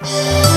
ఈ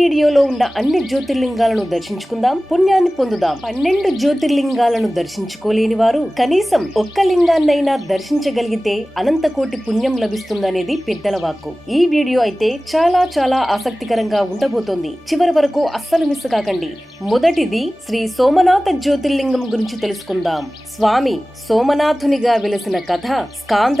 వీడియోలో ఉన్న అన్ని జ్యోతిర్లింగాలను దర్శించుకుందాం పుణ్యాన్ని పొందుదాం. పన్నెండు జ్యోతిర్లింగాలను దర్శించుకోలేని వారు కనీసం ఒక్క లింగాన్నైనా దర్శించగలిగితే అనంతకోటి పుణ్యం లభిస్తుందనేది పెద్దల వాక్కు. ఈ వీడియో అయితే చాలా చాలా ఆసక్తికరంగా ఉండబోతోంది. చివరి వరకు అస్సలు మిస్ కాకండి. మొదటిది శ్రీ సోమనాథ జ్యోతిర్లింగం గురించి తెలుసుకుందాం. స్వామి సోమనాథునిగా వెలిసిన కథ స్కాంద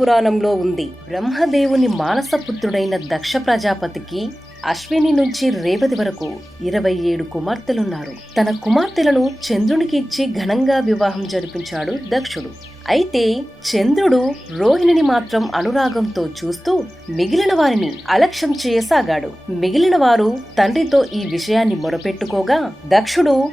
పురాణంలో ఉంది. బ్రహ్మదేవుని మానసపుత్రుడైన దక్ష ప్రజాపతికి అశ్విని నుంచి రేవతి వరకు ఇరవై ఏడు కుమార్తెలున్నారు. తన కుమార్తెలను చంద్రునికి ఇచ్చి ఘనంగా వివాహం జరిపించాడు దక్షుడు. అయితే చంద్రుడు రోహిణిని మాత్రం అనురాగంతో చూస్తూ మిగిలిన వారిని అలక్ష్యం చేయసాగాడు. మిగిలిన వారు తండ్రితో ఈ విషయాన్ని మొరపెట్టుకోగా దక్షుడు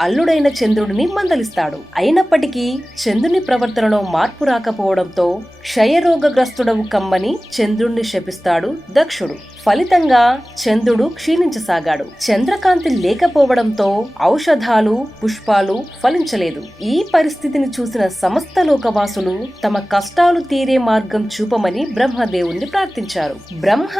అల్లుడైన చంద్రుడిని మందలిస్తాడు. అయినప్పటికీ చంద్రుని ప్రవర్తనలో మార్పు రాకపోవడంతో క్షయరోగగ్రస్తుడవు కమ్మని చంద్రుణ్ణి శపిస్తాడు దక్షుడు. ఫలితంగా చంద్రుడు క్షీణించసాగాడు. చంద్రకాంతి లేకపోవడంతో ఔషధాలు పుష్పాలు ఫలించలేదు. ఈ పరిస్థితిని చూసిన సమస్త లోకవాసులు తమ కష్టాలు తీరే మార్గం చూపమని బ్రహ్మదేవుణ్ణి ప్రార్థించారు. బ్రహ్మ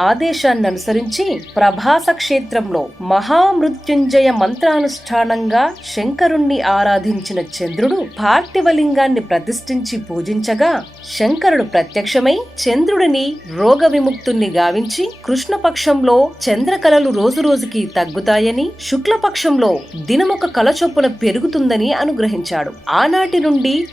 ఆదేశాన్ని అనుసరించి ప్రభాస క్షేత్రంలో మహామృత్యుంజయ మంత్రానుష్ఠానంగా శంకరుణ్ణి ఆరాధించిన చంద్రుడు పార్థివలింగాన్ని ప్రతిష్ఠించి పూజించగా శంకరుడు ప్రత్యక్షమై చంద్రుడిని రోగ విముక్తుణ్ణి గావించి కృష్ణపక్షంలో చంద్రకళలు రోజు రోజుకి తగ్గుతాయని శుక్లపక్షంలో దినమొక కళ చొప్పున పెరుగుతుందని అనుగ్రహించాడు. ఆనాటి నుండి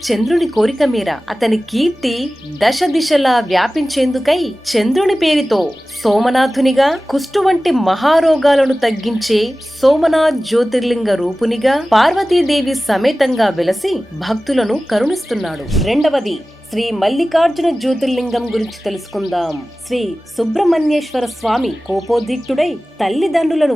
చంద్రుని కోరిక మేర అతని కీర్తి దశ దిశలా వ్యాపించేందుకై చంద్రుని పేరుతో సోమనాథునిగా కుష్టు వంటి మహారోగాలను తగ్గించే సోమనాథ్ జ్యోతిర్లింగ రూపునిగా పార్వతీదేవి సమేతంగా వెలసి భక్తులను కరుణిస్తున్నాడు. రెండవది శ్రీ మల్లికార్జున జ్యోతిర్లింగం గురించి తెలుసుకుందాం. శ్రీ సుబ్రహ్మణ్యేశ్వర స్వామి కోపోద్రిక్తుడై తల్లిదండ్రులను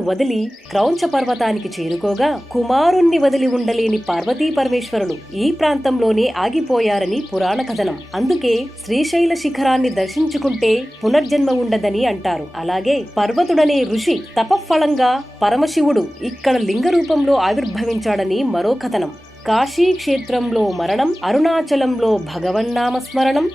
వదిలి క్రౌంచ పర్వతానికి చేరుకోగా కుమారుణ్ణి వదిలి ఉండలేని పార్వతీ పరమేశ్వరులు ఈ ప్రాంతంలోనే ఆగిపోయారని పురాణ కథనం. అందుకే శ్రీశైల శిఖరాన్ని దర్శించుకుంటే పునర్జన్మ ఉండదని అంటారు. అలాగే పర్వతుడనే ఋషి తపఫలంగా పరమశివుడు ఇక్కడ లింగ రూపంలో ఆవిర్భవించాడని మరో కథనం. కాశీ క్షేత్రంలో మరణం అరుణాచలంలో భగవన్నామస్మరణం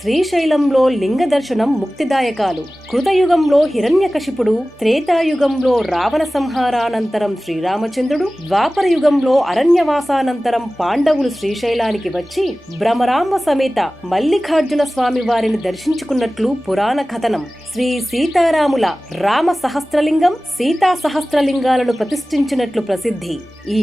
శ్రీశైలంలో లింగ దర్శనం ముక్తిదాయకాలు. కృతయుగంలో హిరణ్యకశిపుడు త్రేతాయుగంలో రావణ సంహారానంతరం శ్రీరామచంద్రుడు ద్వాపర యుగంలో అరణ్యవాసానంతరం పాండవులు శ్రీశైలానికి వచ్చి భ్రమరాంబ సమేత మల్లికార్జున స్వామి వారిని దర్శించుకున్నట్లు పురాణ కథనం. శ్రీ సీతారాముల రామ సహస్రలింగం సీతా సహస్రలింగాలను ప్రతిష్ఠించినట్లు ప్రసిద్ధి. ఈ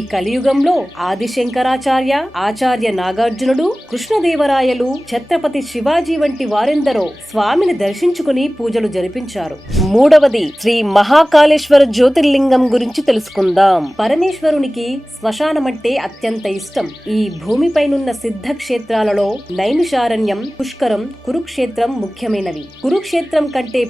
కలియుగంలో ఆదిశంకరాచార్య ఆచార్య నాగార్జునుడు కృష్ణదేవరాయలు ఛత్రపతి శివాజీ వంటి వారెందరో స్వామిని దర్శించుకుని పూజలు జరిపించారు. మూడవది శ్రీ మహాకాళేశ్వర జ్యోతిర్లింగం గురించి తెలుసుకుందాం. పరమేశ్వరునికి శ్మశానమంటే అత్యంత ఇష్టం. ఈ భూమిపైనున్న సిద్ధ క్షేత్రాలలో నైమిషారణ్యం పుష్కరం కురుక్షేత్రం ముఖ్యమైనవి. కురుక్షేత్రం కంటే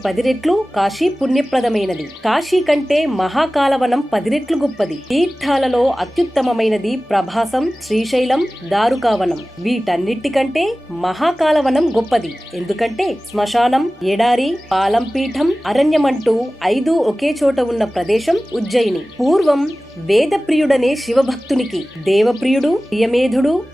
పది రెట్లు కాశీ పుణ్యప్రదమైనది. కాశీ కంటే మహాకాలవనం పది రెట్లు గొప్పది. తీర్థాలలో అత్యుత్తమమైనది ప్రభాసం శ్రీశైలం దారుకావనం వీటన్నిటికంటే మహాకాలవనం గొప్పది. ఎందుకంటే శ్మశానం ఎడారి పాలంపీఠం అరణ్యమంటూ ఐదు ఒకే చోట ఉన్న ప్రదేశం ఉజ్జయిని. పూర్వం వేదప్రియుడనే శివభక్తునికి దేవప్రియుడు ప్రియమేధుడు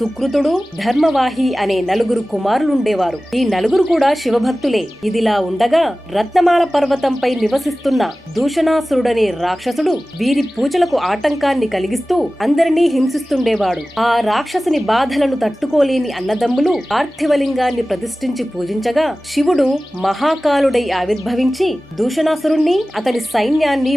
సుకృతుడు ధర్మవాహి అనే నలుగురు కుమారులుండేవారు. ఈ నలుగురు కూడా శివభక్తులే. ఇదిలా ఉండగా రత్నమాల పర్వతంపై నివసిస్తున్న దూషణాసురుడనే రాక్షసుడు వీరి పూజలకు ఆటంకాన్ని కలిగిస్తూ అందరినీ హింసిస్తుండేవాడు. ఆ రాక్షసుని బాధలను తట్టుకోలేని అన్నదమ్ములు పార్థివలింగాన్ని ప్రతిష్ఠించి పూజించగా శివుడు మహాకాలుడై ఆవిర్భవించి దూషణాసురుణ్ణి అతని సైన్యాన్ని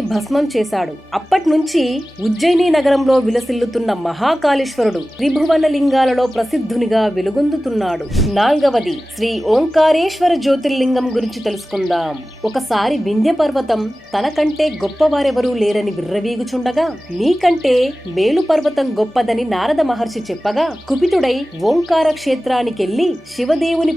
భస్మం చేశాడు. అప్పట్నుంచి ఉజ్జయిని నగరంలో విలసిల్లుతున్న మహాకాళేశ్వరుడు త్రిభువన లింగాలలో ప్రసిద్ధునిగా వెలుగొందుతున్నాడు. నాల్గవది శ్రీ ఓంకారేశ్వర జ్యోతిర్లింగం గురించి తెలుసుకుందాం. ఒకసారి వింధ్య పర్వతం తనకంటే గొప్పవారెవరూ లేరని విర్రవీగుచుండగా నీకంటే మేలు పర్వతం గొప్పదని నారద మహర్షి చెప్పగా కుపితుడై ఓంకార క్షేత్రానికెళ్ళి శివదేవుని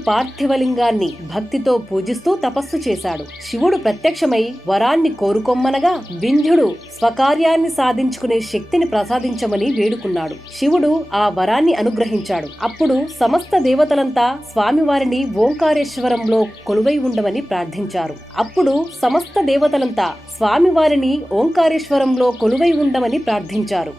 పార్థివలింగాన్ని భక్తితో పూజిస్తూ తపస్సు చేశాడు. శివుడు ప్రత్యక్షమై వరాన్ని కోరుకొమ్మనగా వింధ్యుడు స్వకార్యాన్ని సాధి సాధించుకునే శక్తిని ప్రసాదించమని వేడుకున్నాడు. శివుడు ఆ వరాన్ని అనుగ్రహించాడు. అప్పుడు సమస్త దేవతలంతా స్వామివారిని ఓంకారేశ్వరంలో కొలువై ఉండమని ప్రార్థించారు. అప్పుడు సమస్త దేవతలంతా స్వామివారిని ఓంకారేశ్వరంలో కొలువై ఉండమని ప్రార్థించారు.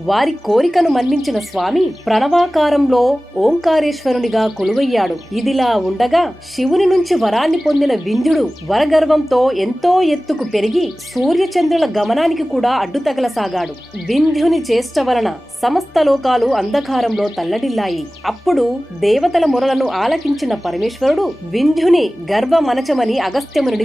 వారి కోరికను మన్నించిన స్వామి ప్రణవాకారంలో ఓంకారేశ్వరునిగా కొలువయ్యాడు. ఇదిలా ఉండగా శివుని నుంచి వరాన్ని పొందిన వింధ్యుడు వరగర్వంతో ఎంతో ఎత్తుకు పెరిగి సూర్యచంద్రుల గమనానికి కూడా అడ్డు తగలసాగాడు వింధ్యుని చేష్ట వలన సమస్త లోకాలు అంధకారంలో తల్లడిల్లాయి. అప్పుడు దేవతల మొరలను ఆలకించిన పరమేశ్వరుడు వింధ్యుని గర్భమనచమని అగస్త్యమునిని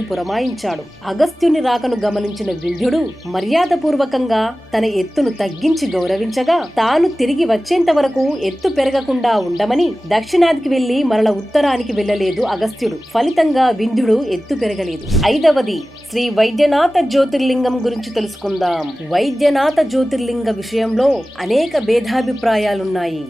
పురమాయించాడు. అగస్త్యుని రాకను గమనించిన వింధ్యుడు మర్యాదపూర్వకంగా తన ఎత్తును తగ్గించి గౌరవించగా తాను తిరిగి వచ్చేంత వరకు ఎత్తు పెరగకుండా ఉండమని దక్షిణాదికి వెళ్ళి మరల ఉత్తరానికి వెళ్ళలేదు అగస్త్యుడు. ఫలితంగా వింధ్యుడు ఎత్తు పెరగలేదు. ఐదవది శ్రీ వైద్యనాథ జ్యోతిర్లింగం గురించి తెలుసుకుందాం. వైద్యనాథ జ్యోతిర్లింగ విషయంలో అనేక భేదాభిప్రాయాలున్నాయి.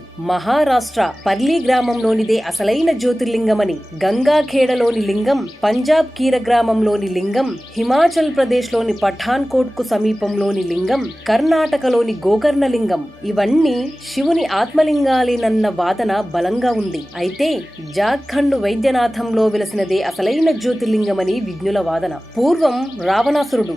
మహారాష్ట్ర పర్లీ గ్రామంలోనిదే అసలైన జ్యోతిర్లింగమని గంగాఖేడలోని లింగం పంజాబ్ కీర గ్రామంలోని లింగం హిమాచల్ ప్రదేశ్లోని పఠాన్ కోట్కు సమీపంలోని లింగం కర్ణాటకలోని గోకర్ణ లింగం ఇవన్నీ శివుని ఆత్మలింగాలేనన్న వాదన బలంగా ఉంది. అయితే జార్ఖండ్ వైద్యనాథంలో వెలసినదే అసలైన జ్యోతిర్లింగమని విజ్ఞుల వాదన. పూర్వం రావణాసురుడు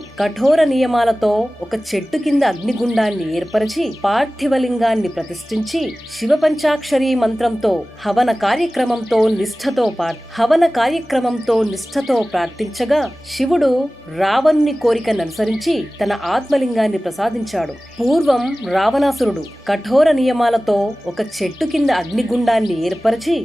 కఠోర నియమాలతో ఒక చెట్టు కింద అగ్నిగుండాన్ని ఏర్పరిచి పార్థివలింగాన్ని ప్రతిష్ఠించి శివపంచాక్షరీ మంత్రంతో హవన కార్యక్రమంతో నిష్ఠతో పా హవన కార్యక్రమంతో నిష్ఠతో ప్రార్థించగా శివుడు రావణ్ణి కోరికననుసరించి తన ఆత్మలింగాన్ని ప్రసాదించాడు. పూర్వం రావణాసురుడు కఠోర నియమాలతో ఒక చెట్టు కింద అగ్నిగుండాన్ని ఏర్పరిచి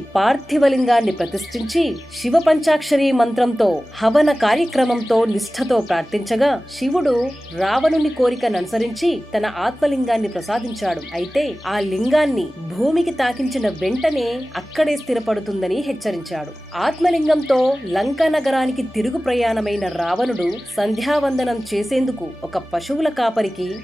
పార్థివలింగాన్ని ప్రతిష్ఠించి శివ పంచాక్షరీ మంత్రంతో హవన కార్యక్రమంతో నిష్ఠతో ప్రార్థించగా శివుడు రావణుని కోరికననుసరించి తన ఆత్మలింగాన్ని ప్రసాదించాడు. అయితే ఆ లింగాన్ని భూమికి తాకించిన వెంటనే అక్కడే స్థిరపడుతుందని హెచ్చరించాడు. ఆత్మలింగంతో లంకా నగరానికి తిరుగు ప్రయాణమైన రావణుడు సంధ్యావందనం చేసేందుకు ఒక పశువుల కాపరికి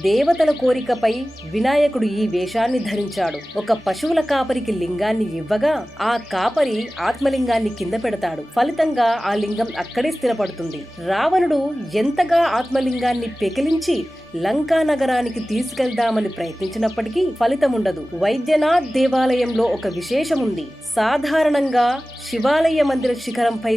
దేవతల కోరికపై వినాయకుడు ఈ వేషాన్ని ధరించాడు. ఒక పశువుల కాపరికి లింగాన్ని ఇవ్వగా ఆ కాపరి ఆత్మలింగాన్ని కింద పెడతాడు. ఫలితంగా ఆ లింగం అక్కడే స్థిరపడుతుంది. రావణుడు ఎంతగా ఆత్మలింగాన్ని పెకిలించి లంకా నగరానికి తీసుకెళ్దామని ప్రయత్నించినప్పటికీ ఫలితముండదు వైద్యనాథ్ దేవాలయంలో ఒక విశేషం ఉంది. సాధారణంగా శివాలయ మందిర శిఖరంపై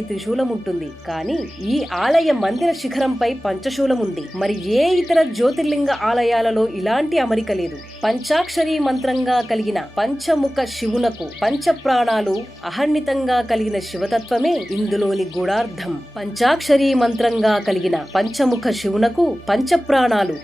త్రిశూలం ఉంటుంది. కానీ ఈ ఆలయ మందిర శిఖరంపై పంచశూలం ఉంది. మరి ఏ ఇతర జ్యోతిర్లింగ ఆలయాలలో ఇలాంటి అమరిక లేదు? పంచాక్షరి మంత్రంగా కలిగిన పంచముఖ శివునకు పంచ ప్రాణాలు అహర్నితంగా కలిగిన శివతత్వమే ఇందులోని గూఢార్థం. పంచాక్షరి మంత్రంగా కలిగిన పంచముఖ శివునకు పంచప్రాణాలు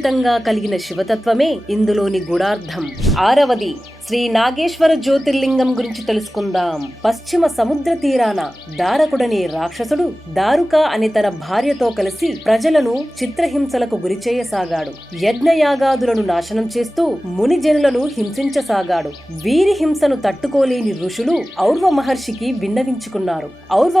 అంతర్నిహితంగా కలిగిన శివతత్వమే ఇందులోని గూఢార్థం ఆరవది శ్రీ నాగేశ్వర జ్యోతిర్లింగం గురించి తెలుసుకుందాం. పశ్చిమ సముద్ర తీరాన దారకుడనే రాక్షసుడు దారుక అనే తన భార్యతో కలిసి ప్రజలను చిత్రహింసలకు గురిచేయసాగాడు యజ్ఞయాగాదులను నాశనం చేస్తూ మునిజనులను హింసించసాగాడు. వీరి హింసను తట్టుకోలేని ఋషులు ఔర్వ మహర్షికి విన్నవించుకున్నారు. ఔర్వ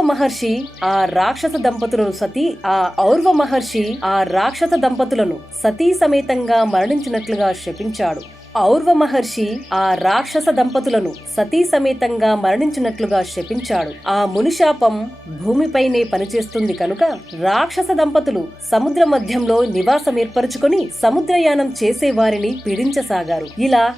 మహర్షి ఆ రాక్షస దంపతులను సతీ ఆ ఔర్వ మహర్షి ఆ రాక్షస దంపతులను సతీ సమేతంగా మరణించినట్లుగా శపించాడు. ఔర్వ మహర్షి ఆ రాక్షస దంపతులను సతీ సమేతంగా మరణించినట్లుగా శపించాడు. ఆ మునిశాపం భూమిపైనే పనిచేస్తుంది కనుక రాక్షస దంపతులు సముద్ర మధ్యంలో నివాసం ఏర్పరచుకొని సముద్రయానం చేసే వారిని పీడించసాగారు. ఇలా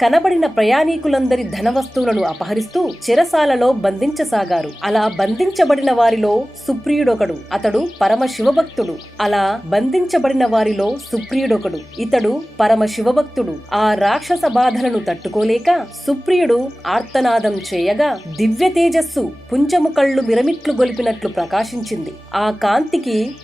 కనబడిన ప్రయాణీకులందరి ధన వస్తువులను అపహరిస్తూ చెరసాలలో బంధించసాగారు. అలా బంధించబడిన వారిలో సుప్రియుడొకడు అతడు పరమ శివభక్తుడు అలా బంధించబడిన వారిలో సుప్రియుడొకడు ఇతడు పరమ శివభక్తుడు ఆ రాక్షస బాధలను తట్టుకోలేక సుప్రియుడు ఆర్తనాదం చేయగా దివ్య తేజస్సు పుంజము కళ్ళు మిరమిట్లు గొలిపినట్లు ప్రకాశించింది. ఆ కాంతికి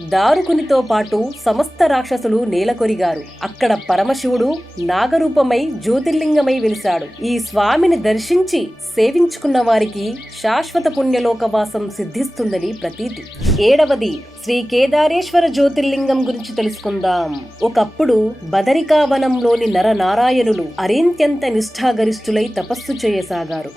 దారుకునితో పాటు సమస్త రాక్షసులు నేలకొరిగారు అక్కడ పరమశివుడు నాగరూపమై జ్యోతిర్లింగమై వెలిశాడు. ఈ స్వామిని దర్శించి సేవించుకున్న వారికి శాశ్వత పుణ్యలోకవాసం సిద్ధిస్తుందని ప్రతీతి. ఏడవది శ్రీ కేదారేశ్వర జ్యోతిర్లింగం గురించి తెలుసుకుందాం. ఒకప్పుడు బదరికావనంలోని నరనారాయణులు అరింత్యంత నిష్ఠాగరిష్ఠులై తపస్సు చేయసాగారు.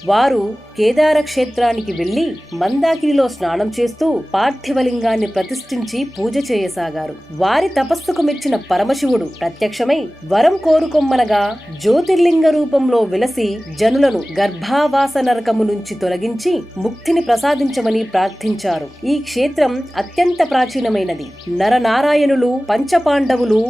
వారు కేదార క్షేత్రానికి వెళ్ళి మందాకినిలో స్నానం చేస్తూ పార్థివలింగాన్ని ప్రతిష్ఠించి పూజ చేయసాగారు. వారి తపస్సుకు మెచ్చిన పరమశివుడు ప్రత్యక్షమై వరం కోరుకొమ్మనగా జ్యోతిర్లింగ రూపంలో వెలసి జనులను గర్భావాస నరకము నుంచి తొలగించి ముక్తిని ప్రసాదించమని ప్రార్థించారు. ఈ క్షేత్రం అత్యంత ప్రాచీనమైనది. నరనారాయణులు పంచపాండవులు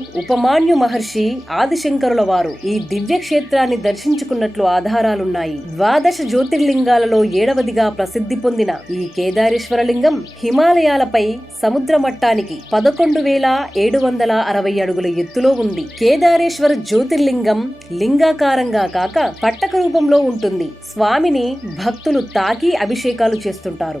ఉపమాన్యు మహర్షి ఆదిశంకరుల వారు ఈ దివ్య క్షేత్రాన్ని దర్శించుకున్నట్లు ఆధారాలున్నాయి. ద్వాదశ జ్యోతిర్లింగాలలో ఏడవదిగా ప్రసిద్ధి పొందిన ఈ కేదారేశ్వర లింగం హిమాలయాలపై సముద్ర మట్టానికి పదకొండు వేల ఏడు వందల అరవై అడుగుల ఎత్తులో ఉంది. కేదారేశ్వర జ్యోతిర్లింగం లింగాకారంగా కాక పట్టక రూపంలో ఉంటుంది. స్వామిని భక్తులు తాకి అభిషేకాలు చేస్తుంటారు.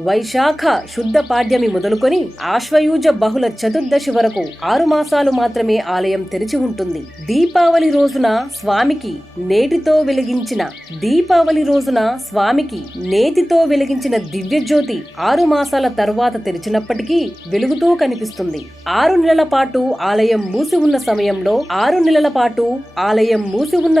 వైశాఖ శుద్ధ పాడ్యమి మొదలుకొని ఆశ్వయూజ బహుళ చతుర్దశి వరకు ఆరు మాసాలు మాత్రమే ఆలయం తెరిచి ఉంటుంది. దీపావళి రోజున స్వామి స్వామికి నేటితో వెలిగించిన దీపావళి రోజున స్వామికి నేతితో వెలిగించిన దివ్యజ్యోతి ఆరు మాసాల తరువాత తెరిచినప్పటికీ వెలుగుతూ కనిపిస్తుంది. ఆరు నెలల పాటు ఆలయం మూసి ఉన్న సమయంలో ఆరు నెలల పాటు ఆలయం మూసి ఉన్న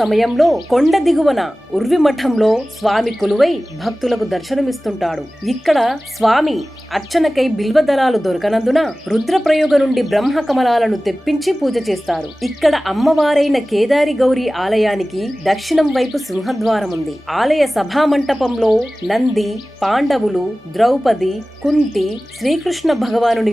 సమయంలో కొండ దిగువన ఉర్వి మఠంలో స్వామి కొలువై భక్తులకు దర్శనమిస్తుంటాడు. ఇక్కడ స్వామి అర్చనకై బిల్వదళాలు దొరకనందున రుద్రప్రయోగ నుండి బ్రహ్మ కమలాలను తెప్పించి పూజ చేస్తారు. ఇక్కడ అమ్మవారైన కేదారి గౌరి ఆలయానికి దక్షిణం వైపు సింహద్వారం ఉంది. ఆలయ సభా మంటపంలో నంది పాండవులు ద్రౌపది కుంతి శ్రీకృష్ణ భగవానుని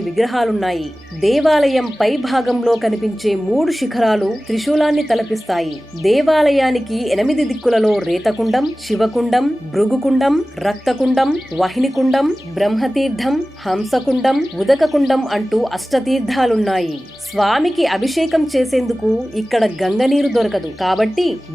విగ్రహాలున్నాయి. దేవాలయం పై భాగంలో కనిపించే మూడు శిఖరాలు త్రిశూలాన్ని తలపిస్తాయి. దేవాలయానికి ఎనిమిది దిక్కులలో రేతకుండం శివకుండం భృగుకుండం రక్తకుండం వహినికుండం బ్రహ్మతీర్థం హంసకుండం ఉదకకుండం అంటూ అష్టతీర్థాలున్నాయి. స్వామికి అభిషేకం చేసేందుకు ఇక్కడ గంగనీరు దొరకదు. కాబట్టి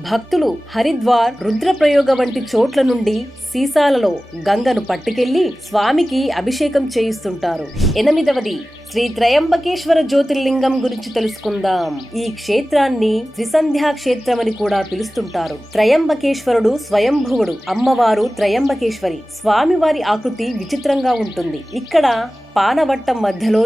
భక్తులు హరిద్వార్ రుద్రప్రయోగ వంటి చోట్ల నుండి సీసాలలో గంగను పట్టుకెళ్ళి స్వామికి అభిషేకం చేయిస్తుంటారు. ఎనిమిదవది శ్రీ త్రయంబకేశ్వర జ్యోతిర్లింగం గురించి తెలుసుకుందాం. ఈ క్షేత్రాన్ని త్రిసంధ్యా క్షేత్రం అని కూడా పిలుస్తుంటారు. త్రయంబకేశ్వరుడు స్వయంభువుడు. అమ్మవారు త్రయంబకేశ్వరి. స్వామివారి ఆకృతి విచిత్రంగా ఉంటుంది. ఇక్కడ పానవట్టం మధ్యలో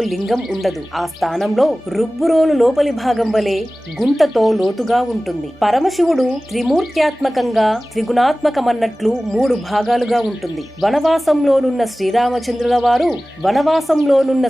లింగం ఉండదు. ఆ స్థానంలో రుబ్బురోలు లోపలి భాగం వలె గుంటతో లోతుగా ఉంటుంది. పరమశివుడు త్రిమూర్త్యాత్మకంగా త్రిగుణాత్మకమన్నట్లు మూడు భాగాలుగా ఉంటుంది. వనవాసంలోనున్న శ్రీరామచంద్రుల వారు వనవాసంలోనున్న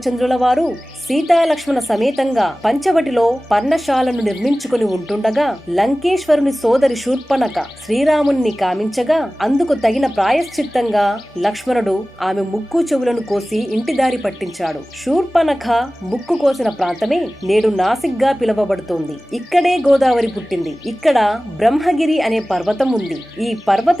రామచంద్రుల వారు సీతాలక్ష్మణ సమేతంగా పంచవటిలో పర్ణశాలను నిర్మించుకుని ఉంటుండగా లంకేశ్వరుని సోదరి శూర్పణక శ్రీరాముణ్ణి కామించగా అందుకు తగిన ప్రాయశ్చిత్తంగా లక్ష్మణుడు ఆమె ముక్కు చెవులను కోసి ఇంటి దారి పట్టించాడు. శూర్పణఖ ముక్కు కోసిన ప్రాంతమే నేడు నాసిక్గా పిలువబడుతోంది. ఇక్కడే గోదావరి పుట్టింది. ఇక్కడ బ్రహ్మగిరి అనే పర్వతం ఉంది. ఈ పర్వత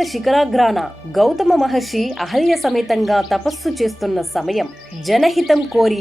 శిఖరాగ్రాన గౌతమ మహర్షి అహల్య సమేతంగా తపస్సు చేస్తున్న సమయం. జనహితం కోరి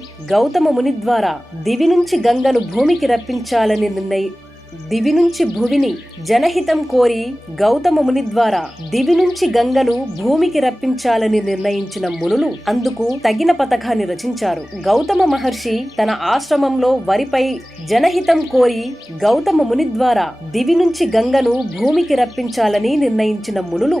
గౌతమ ముని ద్వారా దివి నుంచి గంగను భూమికి రప్పించాలని నిర్ణయి దివి నుంచి భువిని జనహితం కోరి గౌతమ ముని ద్వారా దివి నుంచి గంగను భూమికి రప్పించాలని నిర్ణయించిన మునులు అందుకు తగిన పథకాన్ని రచించారు. గౌతమ మహర్షి తన ఆశ్రమంలో వరిపై జనహితం కోరి గౌతమ ముని ద్వారా దివి నుంచి గంగను భూమికి రప్పించాలని నిర్ణయించిన మునులు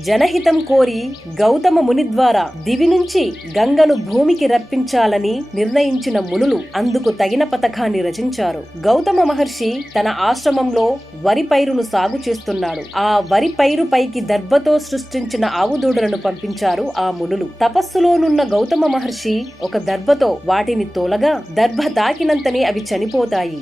జనహితం కోరి గౌతమ ముని ద్వారా దివి నుంచి గంగను భూమికి రప్పించాలని నిర్ణయించిన మునులు అందుకు తగిన పథకాన్ని రచించారు. గౌతమ మహర్షి తన ఆశ్రమంలో వరి పైరును సాగు చేస్తున్నాడు. ఆ వరి పైరు పైకి దర్భతో సృష్టించిన ఆవు దూడలను పంపించారు ఆ మునులు. తపస్సులోనున్న గౌతమ మహర్షి ఒక దర్భతో వాటిని తోలగా దర్భ తాకినంతనే అవి చనిపోతాయి.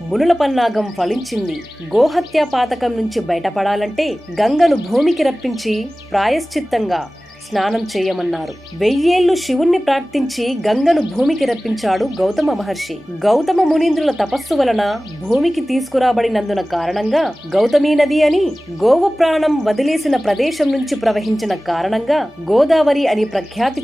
మునుల పన్నాగం ఫలించింది. గోహత్య పాతకం నుంచి బయటపడాలంటే గంగను భూమికి రప్పించి ప్రాయశ్చిత్తంగా స్నానం చేయమన్నారు. వెయ్యేళ్ళు శివుణ్ణి ప్రార్థించి గంగను భూమికి రప్పించాడు గౌతమ మహర్షి. గౌతమ మునీంద్రుల తపస్సు వలన భూమికి తీసుకురాబడినందున కారణంగా గౌతమీ నది అని గోవు ప్రాణం వదిలేసిన ప్రదేశం నుంచి ప్రవహించిన కారణంగా గోదావరి అని ప్రఖ్యాతి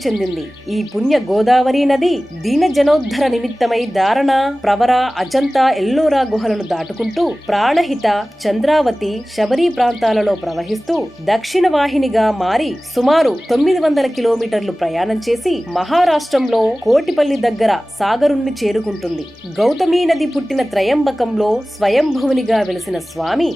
చెందింది. ఈ పుణ్య గోదావరి నది దీన జనోద్ధర నిమిత్తమై దారణ ప్రవర అజంతా ఎల్లోరా గుహలను దాటుకుంటూ ప్రాణహిత చంద్రావతి శబరి ప్రాంతాలలో ప్రవహిస్తూ దక్షిణ వాహినిగా మారి సుమారు తొమ్మిది వందల కిలోమీటర్లు ప్రయాణం చేసి మహారాష్ట్రంలో కోటిపల్లి దగ్గర సాగరుణ్ణి చేరుకుంటుంది. గౌతమీ నది పుట్టిన త్రయంబకంలో స్వయంభువునిగా వెలిసిన స్వామి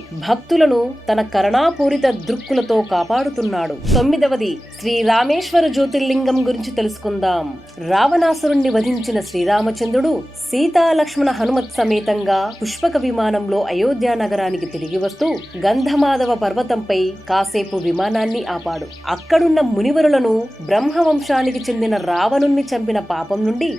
భక్తులను తన కరుణాపూరిత దృక్కులతో కాపాడుతున్నాడు. తొమ్మిదవది శ్రీ రామేశ్వర జ్యోతిర్లింగం గురించి తెలుసుకుందాం. రావణాసురుణ్ణి వధించిన శ్రీరామచంద్రుడు సీతా లక్ష్మణ హనుమత్ సమేతంగా పుష్పక విమానంలో అయోధ్య నగరానికి తిరిగి వస్తూ గంధమాధవ పర్వతంపై కాసేపు విమానాన్ని ఆపాడు. అక్కడున్న మునివరులను బ్రహ్మవంశానికి చెందిన రావణుణ్ణి చంపిన పాపం నుండి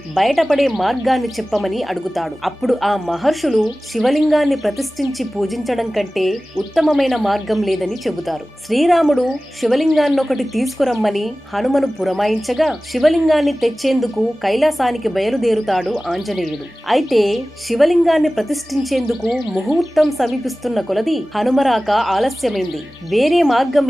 బయటపడే మార్గాన్ని చెప్పమని అడుగుతాడు. అప్పుడు ఆ మహర్షులు శివలింగాన్ని ప్రతిష్ఠించి పూజించడం కంటే ఉత్తమమైన మార్గం లేదని చెబుతారు. శ్రీరాముడు శివలింగాన్నొకటి తీసుకురమ్మని హనుమను పురమాయించగా శివలింగాన్ని తెచ్చేందుకు కైలాసానికి బయలుదేరుతాడు ఆంజనేయుడు. అయితే శివలింగాన్ని ప్రతిష్ఠించేందుకు ముహూర్తం సమీపిస్తున్న కొలది హనుమరాక ఆలస్యమైంది. వేరే మార్గం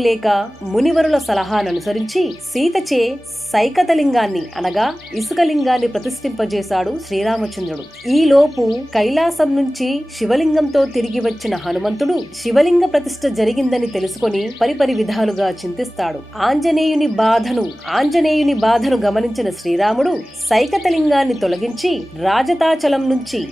లేక మునివరుల సలహాననుసరించి సీతచే సైకతలింగాన్ని అనగా ఇసుకలింగాన్ని ప్రతిష్ఠింపజేశాడు శ్రీరామచంద్రుడు. ఈ లోపు కైలాసం నుంచి శివలింగంతో తిరిగి వచ్చిన హనుమంతుడు శివలింగ ప్రతిష్ఠ జరిగిందని తెలుసుకొని పరిపరి విధాలుగా చింతిస్తాడు. ఆంజనేయుని బాధను ఆంజనేయుని బాధను గమనించిన శ్రీరాముడు సైకతలింగాన్ని తొలగించి రాజతాచలం నుంచి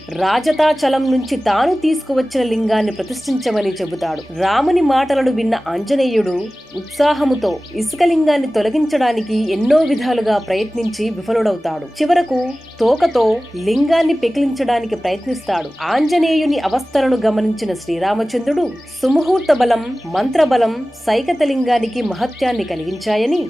రాజతాచలం నుంచి తాను తీసుకువచ్చిన లింగాన్ని ప్రతిష్ఠించమని చెబుతాడు. రాముని మాటలను విన్న ఆంజనేయుడు ఉత్సాహముతో ఇసుకలింగాన్ని తొలగించడానికి ఎన్నో విధాలుగా ప్రయత్నించి విఫలుడవుతాడు. చివరకు తోకతో లింగాన్ని పెకిలించడానికి ప్రయత్నిస్తాడు. ఆంజనేయుని అవస్థలను గమనించిన శ్రీరామచంద్రుడు సుముహూర్త బలం మంత్రబలం సైకతలింగానికి మహత్యాన్ని కలిగించాయని.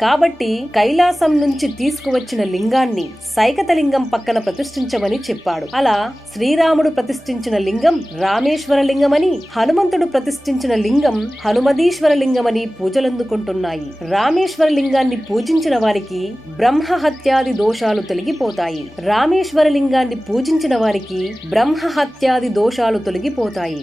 కాబట్టి కైలాసం నుంచి తీసుకువచ్చిన లింగాన్ని సైకతలింగం పక్కన ప్రతిష్ఠించమని చెప్పాడు. అలా శ్రీరాముడు ప్రతిష్ఠించిన లింగం రామేశ్వర లింగమని హనుమంతుడు ప్రతిష్ఠించిన లింగం హనుమదీశ్వర లింగమని పూజలందుకుంటున్నాయి. రామేశ్వర లింగాన్ని పూజించిన వారికి బ్రహ్మహత్యాది దోషాలు తొలగిపోతాయి. రామేశ్వర లింగాన్ని పూజించిన వారికి బ్రహ్మహత్యాది దోషాలు తొలగిపోతాయి.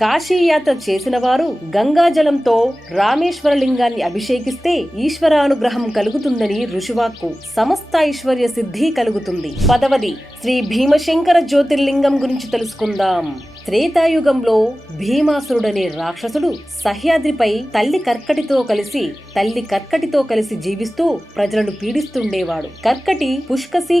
కాశీయాత్ర చేసిన వారు గంగాజలంతో రామేశ్వర లింగాన్ని అభిషేకిస్తే ఈశ్వరానుగ్రహం కలుగుతుందని ఋషివాక్కు సమస్త ఐశ్వర్య సిద్ధి కలుగుతుంది. పదవది శ్రీ భీమశంకర జ్యోతిర్లింగం గురించి తెలుసుకుందాం. త్రేతాయుగంలో భీమాసురుడనే రాక్షసుడు సహ్యాద్రిపై తల్లి కర్కటితో కలిసి తల్లి కర్కటితో కలిసి జీవిస్తూ ప్రజలను పీడిస్తుండేవాడు. కర్కటి పుష్కసి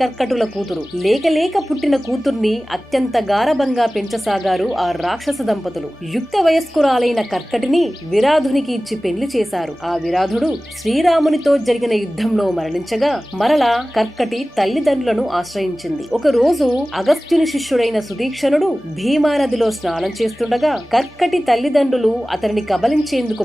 కర్కటుల కూతురు. లేక లేక పుట్టిన కూతుర్ని అత్యంత గారభంగా పెంచసాగారు ఆ రాక్షస దంపతులు. యుక్త వయస్కురాలైన కర్కటిని విరాధునికి ఇచ్చి పెళ్ళి చేశారు. ఆ విరాధుడు శ్రీరామునితో జరిగిన యుద్ధంలో మరణించగా మరలా కర్కటి తల్లిదండ్రులను ఆశ్రయించింది. ఒక రోజు అగస్త్యుని శిష్యుడైన సుదీక్షణుడు భీమానదిలో స్నానం చేస్తుండగా కర్కటి తల్లిదండ్రులు అతనిని కబలించేందుకు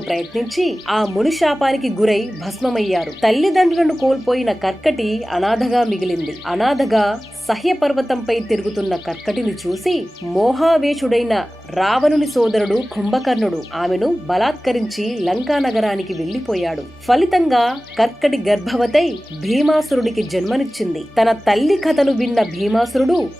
ప్రయత్నించి ఆ మునిశాపానికి గురై భస్మమయ్యారు. తల్లిదండ్రులను కోల్పోయిన కర్కటి అనాథగా మిగిలింది. అనాథగా సహ్యపర్వతంపై తిరుగుతున్న కర్కటిని చూసి మోహావేశుడైన రావణుని సోదరుడు కుంభకర్ణుడు ఆమెను బలాత్కరించి లంకా నగరానికి వెళ్ళిపోయాడు ఫలితంగా కర్కటి గర్భవతై భీమాసురుడికి జన్మనిచ్చింది. తన తల్లి కథను విన్న భీమాసురుడు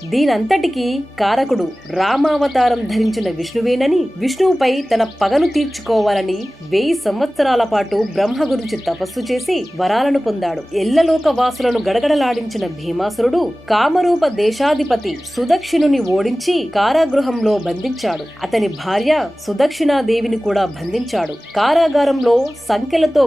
దీనంతటికీ కారకుడు రామావతారం ధరించిన విష్ణువేనని విష్ణువుపై తన పగను తీర్చుకోవాలని వెయ్యి సంవత్సరాల పాటు బ్రహ్మ గురించి తపస్సు చేసి వరాలను పొందాడు. ఎల్లలోక వాసులను గడగడలాడించిన భీమాసురుడు కామరూప దేశాధిపతి సుదక్షిణుని ఓడించి కారాగృహంలో బంధించాడు. అతని భార్య సుదక్షిణాదేవిని కూడా బంధించాడు. కారాగారంలో సంఖ్యలతో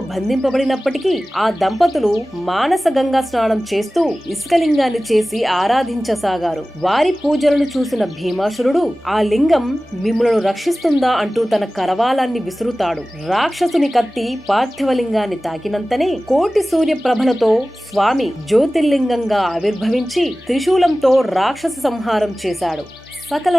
బంధింపబడినప్పటికీ ఆ దంపతులు మానస గంగా స్నానం చేస్తూ ఇసుకలింగాన్ని చేసి ఆరాధించసాగారు. వారి పూజలను చూసిన భీమాసురుడు ఆ లింగం మిమ్మలను రక్షిస్తుందా? అంటూ తన కరవాలాన్ని విసురుతాడు. రాక్షసుని కత్తి పార్థివలింగాన్ని తాకినంతనే కోటి సూర్య ప్రభలతో స్వామి జ్యోతిర్లింగంగా ఆవిర్భవించి త్రిశూలంతో రాక్షస సంహారం చేశాడు. సకల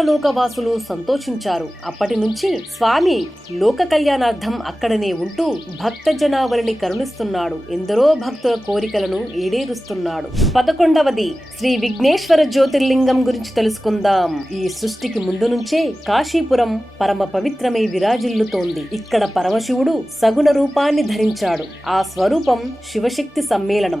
లోకవాసులు సంతోషించారు. అప్పటి నుంచి స్వామి లోక కళ్యాణార్థం అక్కడనే ఉంటూ భక్త జనావళిని కరుణిస్తున్నాడు. ఎందరో భక్తుల కోరికలను ఈడేరుస్తున్నాడు. పదకొండవది శ్రీ విఘ్నేశ్వర జ్యోతిర్లింగం గురించి తెలుసుకుందాం. ఈ సృష్టికి ముందు నుంచే కాశీపురం పరమ పవిత్రమై విరాజిల్లుతోంది. ఇక్కడ పరమశివుడు సగుణ రూపాన్ని ధరించాడు. ఆ స్వరూపం శివశక్తి సమ్మేళనం.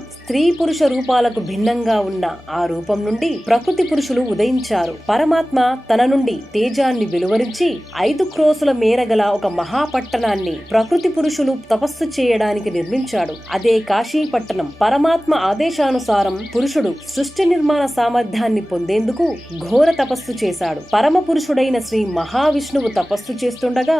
స్త్రీ పురుష రూపాలకు భిన్నంగా ఉన్న ఆ రూపం నుండి ప్రకృతి పురుషులు ఉదయించారు. పరమాత్మ పరమాత్మ తన నుండి తేజాన్ని వెలువరించి ఐదు క్రోసుల మేరగల ఒక మహాపట్టణాన్ని ప్రకృతి పురుషులు తపస్సు చేయడానికి నిర్మించాడు. అదే కాశీ పట్టణం పరమాత్మ ఆదేశానుసారం పురుషుడు సృష్టి నిర్మాణ సామర్థ్యాన్ని పొందేందుకు ఘోర తపస్సు చేశాడు. పరమ పురుషుడైన శ్రీ మహావిష్ణువు తపస్సు చేస్తుండగా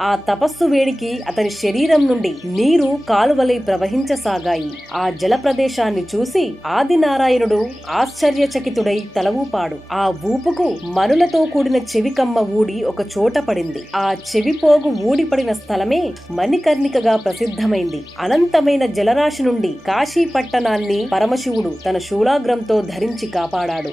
ఆ తపస్సు వేడికి అతని శరీరం నుండి నీరు కాలువలై ప్రవహించసాగాయి. ఆ జల ప్రదేశాన్ని చూసి ఆదినారాయణుడు ఆశ్చర్యచకితుడై తల ఊపాడు ఆ ఊపుకు మనుల మనులతో కూడిన చెవికమ్మ ఊడి ఒక చోట పడింది. ఆ చెవిపోగు ఊడిపడిన స్థలమే మణికర్ణికగా ప్రసిద్ధమైంది. అనంతమైన జలరాశి నుండి కాశీ పట్టణాన్ని పరమశివుడు తన శూలాగ్రంతో ధరించి కాపాడాడు.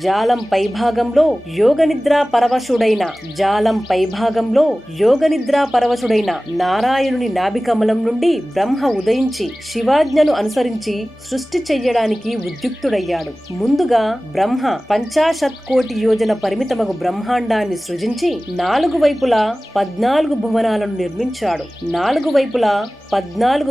జాలం పైభాగంలో యోగనిద్రా పరవశుడైన జాలం పైభాగంలో యోగనిద్రా పరవశుడైన నారాయణుని నాభికమలం నుండి బ్రహ్మ ఉదయించి శివాజ్ఞను అనుసరించి సృష్టి చెయ్యడానికి ఉద్యుక్తుడయ్యాడు. ముందుగా బ్రహ్మ పంచాశత్ కోటి యోజన పరిమితమగు బ్రహ్మాండాన్ని సృజించి నాలుగు వైపులా పద్నాలుగు భువనాలను నిర్మించాడు. నాలుగు వైపులా పద్నాలుగు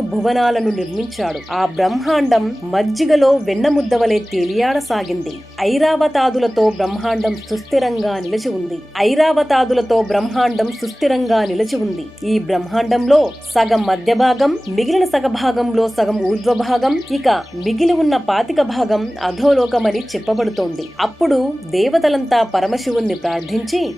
భువనాలను నిర్మించాడు. ఆ బ్రహ్మాండం మజ్జిగలో వెన్నముద్దవలే తేలియాడసాగింది. ఐరావతాదులతో బ్రహ్మాండం సుస్థిరంగా నిలిచి ఉంది. ఐరావతాదులతో బ్రహ్మాండం సుస్థిరంగా నిలిచి ఉంది. ఈ బ్రహ్మాండంలో సగం మధ్య భాగం మిగిలిన సగ భాగంలో సగం ఊర్ధ్వ భాగం ఇక మిగిలి ఉన్న పాతిక భాగం అధోలోకమని చెప్పబడుతోంది. అప్పుడు దేవతలంతా పరమశివుణ్ణి ప్రార్థించి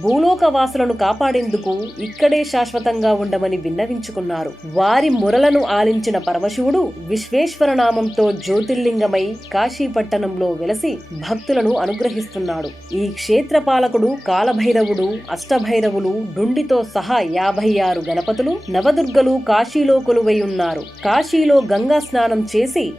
భూలోక వాసులను కాపాడేందుకు ఇక్కడే శాశ్వతంగా ఉండమని విన్నవించుకున్నారు. వారి మొరలను ఆలించిన పరమశివుడు విశ్వేశ్వర నామంతో జ్యోతిర్లింగమై కాశీపట్టణంలో వెలసి భక్తులను అనుగ్రహిస్తున్నాడు. ఈ క్షేత్రపాలకుడు కాలభైరవుడు అష్టభైరవులు డుండితో సహా యాభై ఆరు గణపతులు నవదుర్గలు కాశీలో కొలువై ఉన్నారు. కాశీలో గంగా స్నానం చేసి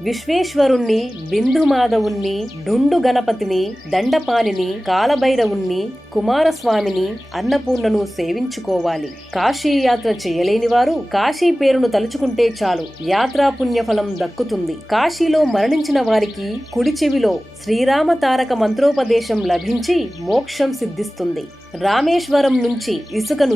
విశ్వేశ్వరుణ్ణి బిందుమాధవుణ్ణి డుండు గణపతిని దండపానిని కాలభైరవుణ్ణి కుమారస్వామిని అన్నపూర్ణను సేవించుకోవాలి. కాశీ యాత్ర చేయలేని వారు కాశీ పేరును తలుచుకుంటే చాలు. యాత్రా పుణ్యఫలం దక్కుతుంది. కాశీలో మరణించిన వారికి కుడి చెవిలో శ్రీరామ తారక మంత్రోపదేశం లభించి మోక్షం సిద్ధిస్తుంది. రామేశ్వరం నుంచి ఇసుకను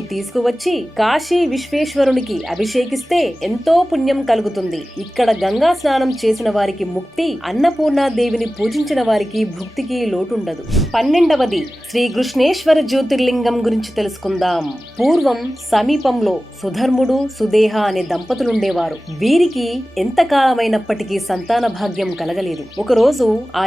తీసుకువచ్చి కాశీ విశ్వేశ్వరునికి అభిషేకిస్తే ఎంతో పుణ్యం కలుగుతుంది. ఇక్కడ గంగా స్నానం చేసిన వారికి ముక్తి అన్నపూర్ణాదేవిని పూజించిన వారికి భుక్తికి లోటుండదు. పన్నెండవది శ్రీ కృష్ణేశ్వర జ్యోతిర్లింగం గురించి తెలుసుకుందాం. పూర్వం సమీపంలో సుధర్ముడు సుదేహ అనే దంపతులుండేవారు. వీరికి ఎంతకాలమైనప్పటికీ సంతాన భాగ్యం కలగలేదు. ఒకరోజు ఆ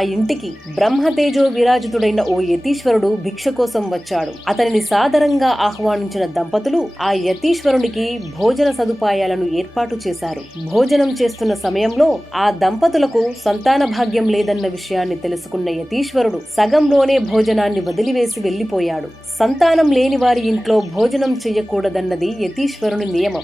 ఇంటికి బ్రహ్మతేజో విరాజితుడైన ఓ యతీశ్వరుడు భిక్ష కోసం వచ్చాడు. అతనిని సాదరంగా ఆహ్వానించిన దంపతులు ఆ యతీశ్వరునికి భోజన సదుపాయాలను ఏర్పాటు చేశారు. భోజనం చేస్తున్న సమయంలో ఆ దంపతులకు సంతాన భాగ్యం లేదన్న విషయాన్ని తెలుసుకున్న యతీశ్వరుడు సగంలోనే భోజనాన్ని వదిలివేసి వెళ్ళిపోయాడు సంతానం లేని వారి ఇంట్లో భోజనం చెయ్యకూడదన్నది యతీశ్వరుని నియమం.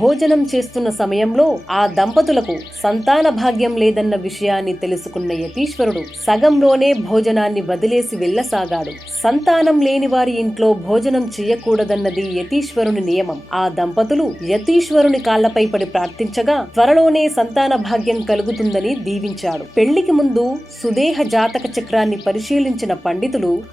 భోజనం చేస్తున్న సమయంలో ఆ దంపతులకు సంతాన భాగ్యం లేదన్న విషయాన్ని తెలుసుకున్న యతీశ్వరుడు సగంలోనే భోజనాన్ని వదిలేసి వెళ్ళసాగాడు సంతానం లేని వారి ఇంట్లో భోజనం చేయకూడదన్నది యతీశ్వరుని నియమం. ఆ దంపతులు యతీశ్వరుని కాళ్ళపై పడి ప్రార్థించగా త్వరలోనే సంతాన భాగ్యం కలుగుతుందని దీవించాడు. పెళ్ళికి ముందు సుదేహ జాతక చక్రాన్ని పరిశీలించిన పండితులు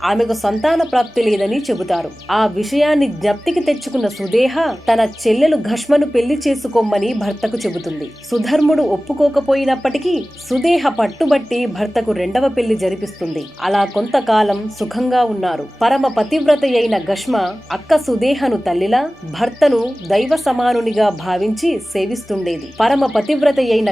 ఆమెకు సంతాన ప్రాప్తి లేదని చెబుతారు. ఆ విషయాన్ని జ్ఞప్తికి తెచ్చుకున్న సుదేహ తన చెల్లెలు ఘష్మను పెళ్ళి చేసుకోమని భర్తకు చెబుతుంది. సుధర్ముడు ఒప్పుకోకపోయినప్పటికీ సుదేహ పట్టుబట్టి భర్తకు రెండవ పెళ్ళి జరిపిస్తుంది. అలా కొంతకాలం సుఖంగా ఉన్నారు. పరమ పతివ్రత అయిన గష్మ అక్క సుదేహను తల్లిలా భర్తను దైవ సమానునిగా భావించి సేవిస్తుండేది. పరమ పతివ్రత అయిన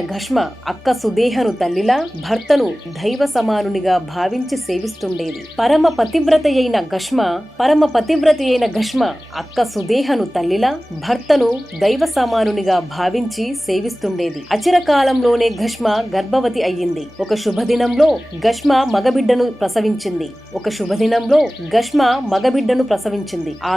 ఘష్మ అక్క సుదేహను తల్లిలా భర్తను దైవ సమానునిగా భావించి సేవిస్తుండేది. పరమ పతివ్రత అయిన ఘష్మ పరమ పతివ్రత అయిన ఘష్మ అక్క సుదేహను తల్లిలా భర్తను దైవ సమానునిగా భావించి సేవిస్తుండేది. అచిరకాలంలోనే ఘష్మ గర్భవతి అయ్యింది. ఒక శుభదినంలో ఘష్మ మగబిడ్డను ప్రసవించింది. ఒక శుభదినంలో ఘష్మ మగబిడ్డను ప్రసవించింది. ఆ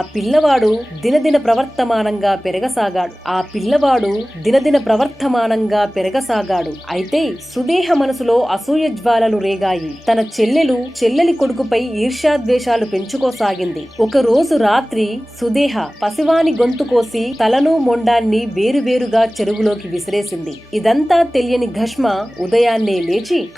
పిల్లవాడు దినదిన ప్రవర్తమానంగా పెరగసాగాడు. ఆ పిల్లవాడు దినదిన ప్రవర్తమానంగా పెరగసాగాడు. అయితే సుదేహ మనసులో అసూయ జ్వాలలు రేగాయి. తన చెల్లెలు చెల్లెలి కొడుకుపై ఈర్ష్యాద్వేషాలు పెంచుకోసాగింది. ఒక రోజు రాత్రి సుదేహ పసివాని గొంతు కోసి తలను మొండాన్ని వేరువేరుగా చెరువులోకి విసిరేసింది. ఇదంతా తెలియని ఘష్మ ఉదయాన్నే లేచి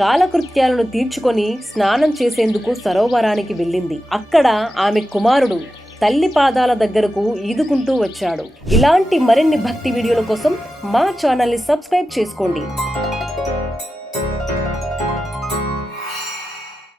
కాలకృత్యాలను తీర్చుకొని స్నానం చేసేందుకు సరోవరానికి వెళ్ళింది. అక్కడ ఆమె కుమారుడు తల్లి పాదాల దగ్గరకు ఈదుకుంటూ వచ్చాడు. ఇలాంటి మరిన్ని భక్తి వీడియోల కోసం మా ఛానల్ని సబ్స్క్రైబ్ చేసుకోండి.